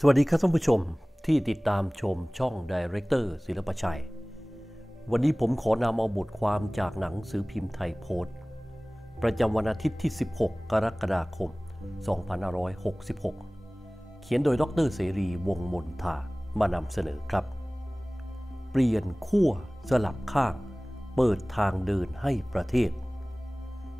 สวัสดีครับท่านผู้ชมที่ติดตามชมช่อง Director ศิลปชัย วันนี้ผมขอนำเอาบทความจากหนังสือพิมพ์ไทยโพสต์ประจำวันอาทิตย์ที่ 16 กรกฎาคม 2566 เขียนโดยดร.เสรีวงศ์มณฑามานำเสนอครับ เปลี่ยนขั้วสลับข้าง เปิดทางเดินให้ประเทศ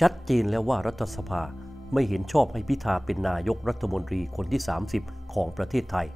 ชัดเจนแล้วว่ารัฐสภา ไม่เห็นชอบให้พิธาเป็นนายกรัฐมนตรีคนที่ 30 ของประเทศไทย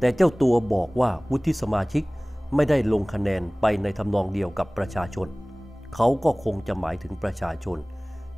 แต่เจ้าตัวบอกว่าวุฒิสมาชิกไม่ได้ลงคะแนนไปในทำนองเดียวกับประชาชน เขาก็คงจะหมายถึงประชาชน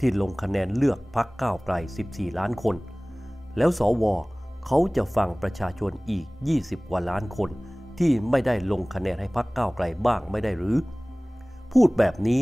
ที่ลงคะแนนเลือกพักก้าวไกล 14 ล้านคน แล้วสวเขาจะฟังประชาชนอีก 20 กว่าล้านคน ที่ไม่ได้ลงคะแนนให้พักก้าวไกลบ้างไม่ได้หรือ พูดแบบนี้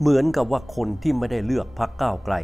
เหมือนกับว่าคนที่ไม่ได้เลือกพักก้าวไกล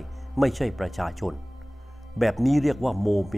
ไม่ใช่ประชาชน แบบนี้เรียกว่าโมเม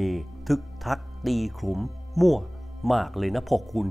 ทึกทัก ตีขลุม มั่ว มากเลยนะพ่อคุณ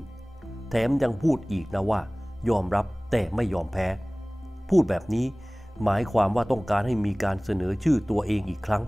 แถมยังพูดอีกนะว่า ยอมรับแต่ไม่ยอมแพ้ พูดแบบนี้หมายความว่าต้องการให้มีการเสนอชื่อตัวเองอีกครั้ง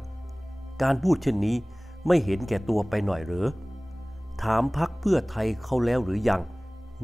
การพูดเช่นนี้ไม่เห็นแก่ตัวไปหน่อยหรือ ถามพักเพื่อไทยเขาแล้วหรือยัง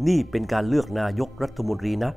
นี่เป็นการเลือกนายกรัฐมนตรีนะ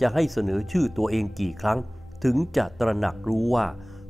จะให้เสนอชื่อตัวเองกี่ครั้ง ถึงจะตระหนักรู้ว่า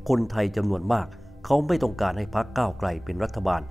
คนไทยจำนวนมาก เขาไม่ต้องการให้พักก้าวไกลเป็นรัฐบาล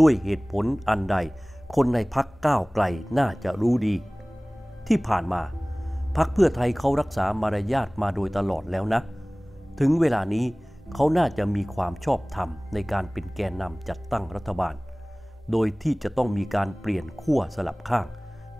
ด้วยเหตุผลอันใด คนในพักก้าวไกลน่าจะรู้ดี ที่ผ่านมาพักเพื่อไทยเขารักษามารยาทมาโดยตลอดแล้วนะ ถึงเวลานี้เขาน่าจะมีความชอบธรรมในการเป็นแกนนำจัดตั้งรัฐบาล โดยที่จะต้องมีการเปลี่ยนขั้วสลับข้าง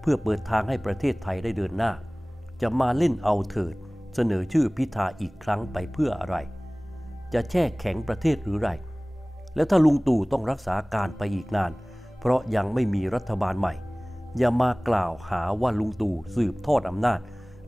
เพื่อเปิดทางให้ประเทศไทยได้เดินหน้า จะมาเล่นเอาเถิด เสนอชื่อพิธาอีกครั้งไปเพื่ออะไร จะแช่แข็งประเทศหรือไร แล้วถ้าลุงตู่ต้องรักษาการไปอีกนาน เพราะยังไม่มีรัฐบาลใหม่ อย่ามากล่าวหาว่าลุงตู่สืบทอดอำนาจ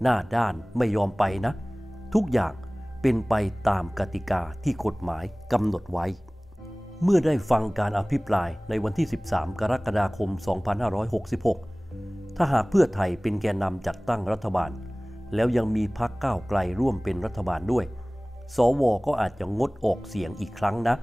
หน้าด้านไม่ยอมไปนะ ทุกอย่างเป็นไปตามกติกาที่กฎหมายกำหนดไว้ เมื่อได้ฟังการอภิปรายในวันที่ 13 กรกฎาคม 2566 ถ้าหากเพื่อไทยเป็นแกนนำจัดตั้งรัฐบาล แล้วยังมีพักก้าวไกลร่วมเป็นรัฐบาลด้วย สวก็อาจจะงดออกเสียงอีกครั้งนะ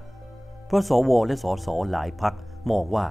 เพราะสวและสสหลายพักมองว่า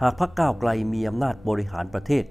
หากพักก้าวไกลมีอำนาจบริหารประเทศ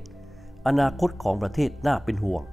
อนาคตของประเทศน่าเป็นห่วง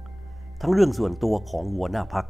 ทั้งเรื่องส่วนตัวของหัวหน้าพัก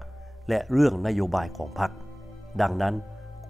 และเรื่องนโยบายของพัก ดังนั้น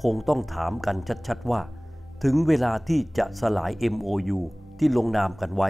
คงต้องถามกันชัดๆว่า ถึงเวลาที่จะสลาย MOU ที่ลงนามกันไว้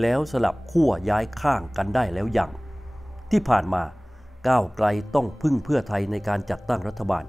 แล้วสลับขั้วย้ายข้างกันได้แล้วอย่าง ที่ผ่านมา ก้าวไกลต้องพึ่งเพื่อไทยในการจัดตั้งรัฐบาล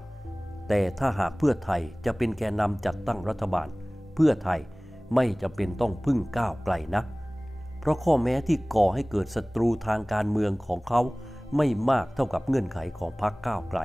แต่ถ้าหากเพื่อไทยจะเป็นแกนนำจัดตั้งรัฐบาล เพื่อไทยไม่จำเป็นต้องพึ่งก้าวไกลนะเพราะข้อแม้ที่ก่อให้เกิดศัตรูทางการเมืองของเขาไม่มากเท่ากับเงื่อนไขของพรรคก้าวไกล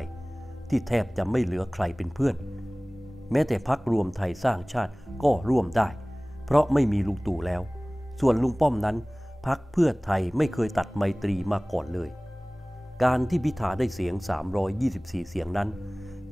ที่แทบจะไม่เหลือใครเป็นเพื่อน แม้แต่พักรวมไทยสร้างชาติก็ร่วมได้ เพราะไม่มีลุงตู่แล้ว ส่วนลุงป้อมนั้นพักเพื่อไทยไม่เคยตัดไมตรีมาก่อนเลย การที่พิธาได้เสียง 324 เสียงนั้น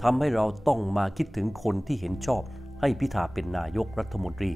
ทำให้เราต้องมาคิดถึงคนที่เห็นชอบให้พิธาเป็นนายกรัฐมนตรี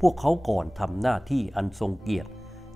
พวกเขาก่อนทำหน้าที่อันทรงเกียรติ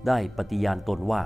ได้ปฏิญาณตนว่า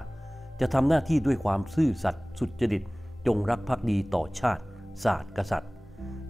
จะทำหน้าที่ด้วยความซื่อสัตย์สุจริตจงรักภักดีต่อชาติ ศาสตร์กษัตริย์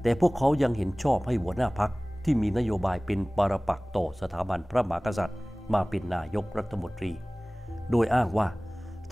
แต่พวกเขายังเห็นชอบให้หัวหน้าพักที่มีนโยบายเป็นปรปักษ์ต่อสถาบันพระมหากษัตริย์ มาเป็นนายกรัฐมนตรี โดยอ้างว่า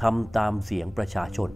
ทำตามเสียงประชาชน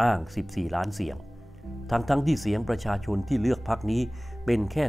อ้าง 14 ล้านเสียง ทั้งทั้งที่เสียงประชาชนที่เลือกพักนี้เป็นแค่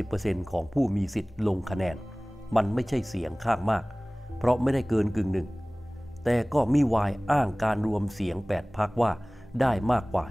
30%ของผู้มีสิทธิ์ลงคะแนน มันไม่ใช่เสียงข้างมาก เพราะไม่ได้เกินกึ่งหนึ่ง แต่ก็มีวายอ้างการรวมเสียง 8พักว่าได้มากกว่า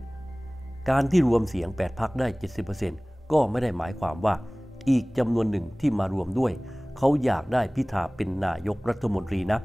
70%การที่รวมเสียง 8พักได้ 70%ก็ไม่ได้หมายความว่าอีกจำนวนหนึ่งที่มารวมด้วย เขาอยากได้พิธาเป็นนายกรัฐมนตรีนะ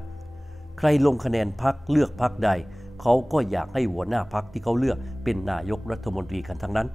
ใครลงคะแนนพักเลือกพักใด เขาก็อยากให้หัวหน้าพักที่เขาเลือกเป็นนายกรัฐมนตรีกันทั้งนั้น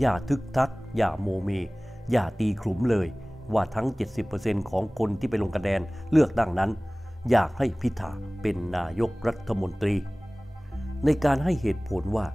อย่าทึกทัก อย่าโมเม อย่าตีขลุ่มเลย ว่าทั้ง 70%ของคนที่ไปลงคะแนนเลือกดังนั้น อยากให้พิธาเป็นนายกรัฐมนตรี ในการให้เหตุผลว่า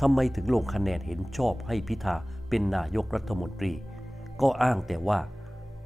ทำไมถึงลงคะแนนเห็นชอบให้พิธาเป็นนายกรัฐมนตรี ก็อ้างแต่ว่า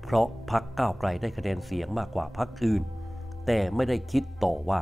เพราะพักก้าวไกลได้คะแนนเสียงมากกว่าพักอื่น แต่ไม่ได้คิดต่อว่า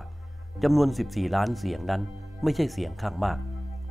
จำนวน 14 ล้านเสียงนั้น ไม่ใช่เสียงข้างมาก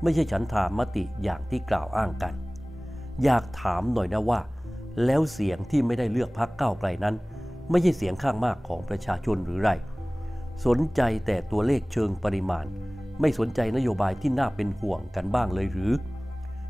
ไม่ใช่ฉันทามมติอย่างที่กล่าวอ้างกัน อยากถามหน่อยนะว่า แล้วเสียงที่ไม่ได้เลือกพักก้าวไกลนั้น ไม่ใช่เสียงข้างมากของประชาชนหรือไร สนใจแต่ตัวเลขเชิงปริมาณ ไม่สนใจนโยบายที่น่าเป็นห่วงกันบ้างเลยหรือ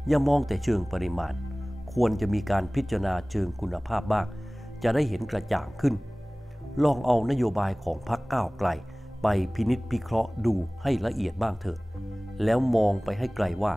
อย่ามองแต่เชิงปริมาณ ควรจะมีการพิจารณาเชิงคุณภาพบ้าง จะได้เห็นกระจ่างขึ้น ลองเอานโยบายของพรรคก้าวไกล ไปพินิษพิเคราะห์ดูให้ละเอียดบ้างเถอะ แล้วมองไปให้ไกลว่า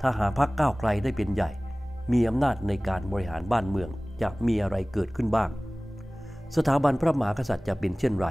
ถ้าหาพรรคก้าวไกลได้เป็นใหญ่ มีอำนาจในการบริหารบ้านเมืองจะมีอะไรเกิดขึ้นบ้าง สถาบันพระมหากษัตริย์จะเป็นเช่นไร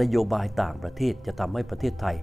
นโยบายต่างประเทศจะทำให้ประเทศไทย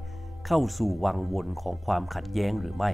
เข้าสู่วังวนของความขัดแย้งหรือไม่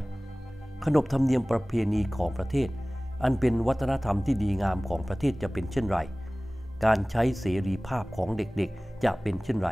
ขนบธรรมเนียมประเพณีของประเทศ อันเป็นวัฒนธรรมที่ดีงามของประเทศจะเป็นเช่นไร การใช้เสรีภาพของเด็กๆจะเป็นเช่นไร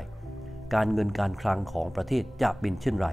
การเงินการคลังของประเทศจะเป็นเช่นไร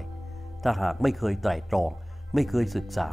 ถ้าหากไม่เคยไตร่ตรอง ไม่เคยศึกษา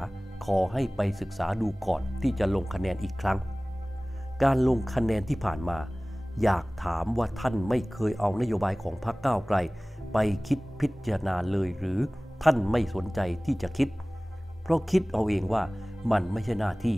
ขอให้ไปศึกษาดูก่อนที่จะลงคะแนนอีกครั้ง การลงคะแนนที่ผ่านมา อยากถามว่าท่านไม่เคยเอานโยบายของพรรคก้าวไกล ไปคิดพิจารณาเลยหรือท่านไม่สนใจที่จะคิด เพราะคิดเอาเองว่ามันไม่ใช่หน้าที่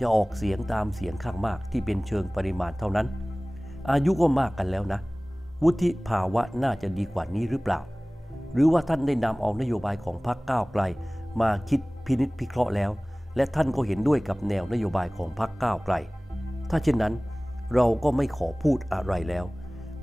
จะออกเสียงตามเสียงข้างมากที่เป็นเชิงปริมาณเท่านั้น อายุก็มากกันแล้วนะ วุฒิภาวะน่าจะดีกว่านี้หรือเปล่า หรือว่าท่านได้นำเอานโยบายของพรรคก้าวไกล มาคิดพินิษพิเคราะห์แล้ว และท่านก็เห็นด้วยกับแนวนโยบายของพรรคก้าวไกล ถ้าเช่นนั้น เราก็ไม่ขอพูดอะไรแล้ว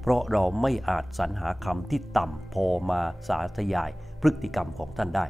เพราะเราไม่อาจสรรหาคำที่ต่ำพอมาสาธยายพฤติกรรมของท่านได้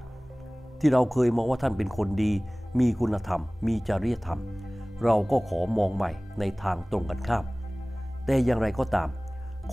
ที่เราเคยมองว่าท่านเป็นคนดี มีคุณธรรม มีจริยธรรม เราก็ขอมองใหม่ในทางตรงกันข้าม แต่อย่างไรก็ตาม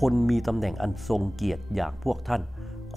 คนมีตำแหน่งอันทรงเกียรติอย่างพวกท่าน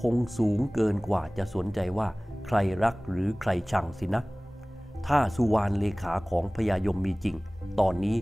คงสูงเกินกว่าจะสนใจว่าใครรักหรือใครชังสินะ ถ้าสุวรรณเลขาของพญายมมีจริง ตอนนี้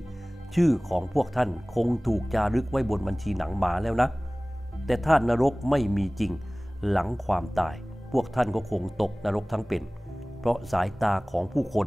ชื่อของพวกท่านคงถูกจารึกไว้บนบัญชีหนังหมาแล้วนะ แต่ถ้านรกไม่มีจริง หลังความตาย พวกท่านก็คงตกนรกทั้งเป็น เพราะสายตาของผู้คน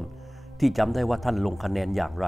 ที่จำได้ว่าท่านลงคะแนนอย่างไร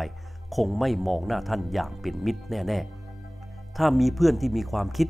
คงไม่มองหน้าท่านอย่างเป็นมิตรแน่ ๆ ถ้ามีเพื่อนที่มีความคิด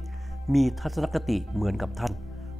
มีทัศนคติเหมือนกับท่าน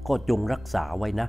ก็จงรักษาไว้นะ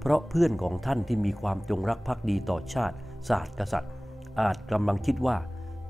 เพราะเพื่อนของท่านที่มีความจงรักภักดีต่อชาติ ศาสตร์กษัตริย์ อาจกำลังคิดว่า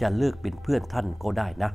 จะเลิกเป็นเพื่อนท่านก็ได้นะ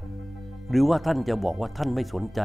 หรือว่าท่านจะบอกว่าท่านไม่สนใจ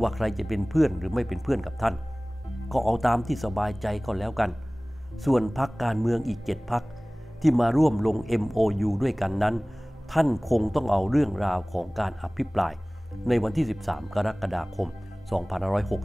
ว่าใครจะเป็นเพื่อนหรือไม่เป็นเพื่อนกับท่าน ก็เอาตามที่สบายใจก็แล้วกัน ส่วนพักการเมืองอีกเจ็ดพักที่มาร่วมลง MOU ด้วยกันนั้น ท่านคงต้องเอาเรื่องราวของการอภิปราย ในวันที่ 13 กรกฎาคม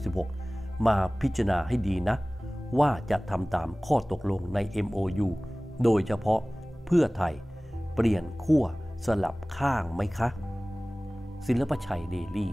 2566 มาพิจารณาให้ดีนะ ว่าจะทำตามข้อตกลงใน MOU โดยเฉพาะเพื่อไทย เปลี่ยนขั้วสลับข้างไหมคะ ศิลปชัยเดลี่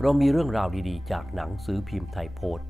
เรามีเรื่องราวดีๆ จากหนังสือพิมพ์ไทยโพสต์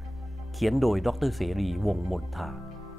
เขียนโดยดรเสรีวงศ์มนทา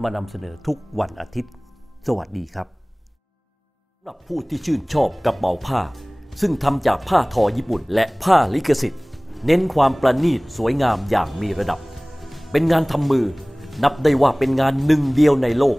มานำเสนอทุกวันอาทิตย์ สวัสดีครับสำหรับผู้ที่ชื่นชอบกระเป๋าผ้า ซึ่งทำจากผ้าทอญี่ปุ่น และผ้าลิขสิทธิ์ เน้นความประณีตสวยงามอย่างมีระดับ เป็นงานทำมือนับได้ว่าเป็นงานหนึ่งเดียวในโลก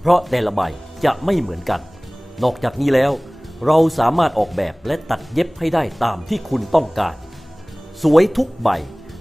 เพราะแต่ละใบจะไม่เหมือนกัน นอกจากนี้แล้ว เราสามารถออกแบบและตัดเย็บให้ได้ตามที่คุณต้องการ สวยทุกใบ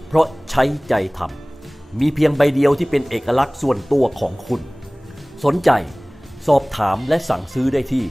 เพราะใช้ใจทำมีเพียงใบเดียวที่เป็นเอกลักษณ์ส่วนตัวของคุณ สนใจสอบถามและสั่งซื้อได้ที่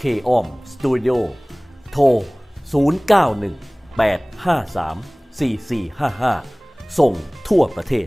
k o m Studio โทร 091 853 4455 ส่งทั่วประเทศ